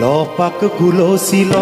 লপাক কুলচিল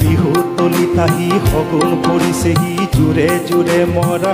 বিহু তলি তাহি সগুন পৰিছেহি জোৰে জোৰে মৰা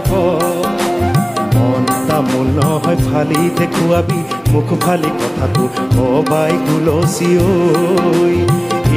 মন তামোল নহয় ফালি দেখুৱাবি মুখ ফালি কথাটো কবাই কুলচি ঐ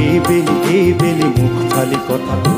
এই বেলি এই বেলি মুখ ফালি কথাটো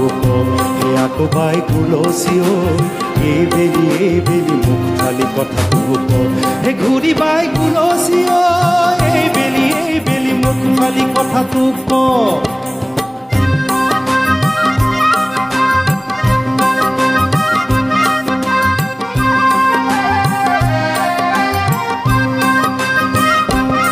সেয়া কবাই কুলচি ঐ এই বেলি এই বেলি মুখ ফালি কথাটো হে ঘূৰি বাই কুলচি ঐ ফালি কথাটো ক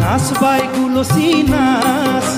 নাচ বাই গুলচি নাচ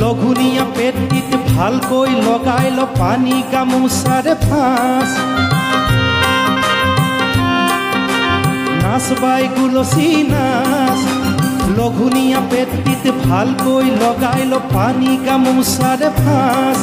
লঘুনীয়া পেটিত ভালকৈ লগাই ল পানী গামোচাৰে ফাঁচ নাচ বাই গুলচি নাচ লঘুনীয়া পেটিত ভালকৈ লগাই ল পানী গামোচাৰে ফাঁচ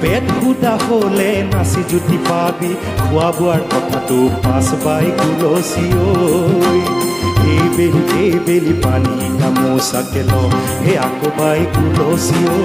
পেট সুদা হ'লে নাচি জুতি পাবি খোৱা বোৱাৰ কথাটো পাঁচ বাই গুলচি এই বেলি এই বেলি পানী গামোচাকে ল হে আকৌ বাই কুলচি ঐ।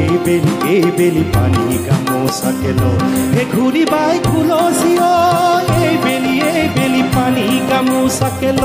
এই বেলি এই বেলি পানী গামোচাকে ল হে ঘূৰি বাই কুলচি ঐ। এই বেলি এই বেলি পানী গামোচাকে ল।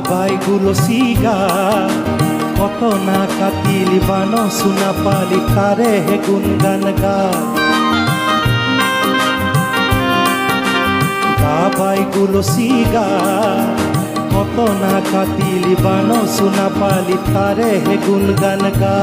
বাবাই গুলচি গা কত না কাটিলি বান শুনা পালি তারে হে গুণ গান গা। বাবাই গুলচি গা কত না কাটিলি বান শুনা পালি তারে হে গুণ গান গা।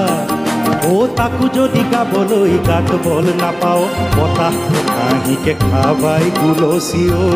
ও তাকু যদি গাবলৈ গাত বল নাপাও বতাহ কাহিকে খাবাই গুলচি ঐ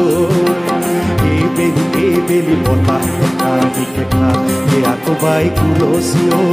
এই বেলি বেলি বতাহ কাহিকে খা। এ আকবাই কুলচি ঐ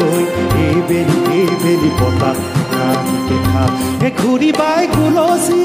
এই বেলি এই বেলি বতাহ কাহিকে খা। এ ঘূৰি বাই কুলচি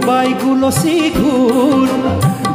বাই গুলচি ঘূৰ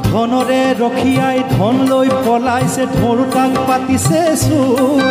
ধনৰে ৰখিয়াই ধন লৈ পলাইছে ধৰ তাক পাতিছে চুৰ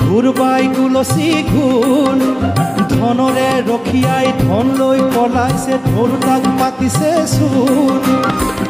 ঘূৰ বাই গুলচি ঘূৰ ধনৰে ৰখিয়াই ধন লৈ পলাইছে ধৰ তাক পাতিছে চুৰ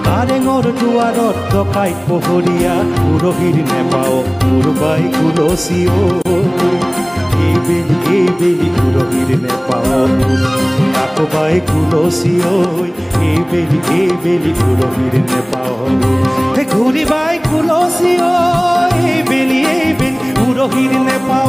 কাৰেঙৰ দুৱাৰত টকাই পহৰীয়া উৰহীৰ নেপাও ঘূৰ বাই গুলচি বেলি এই বেলি উৰহীৰ নেপাও আকবাই কুলচি ঐ এই বেলি এই বেলি উৰহীৰ নেপাও হে ঘূৰি বাই কুলচি ঐ এই বেলি এই বেলি উৰহীৰ নেপাও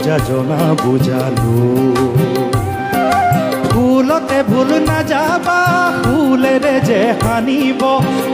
বুজা জনা বুজালো ফুলতে ভুল না যাবা ফুলেৰে যে হানিব।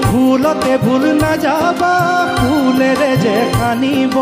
ফুলতে ভুল না যাবা ফুলেৰে যে সানিব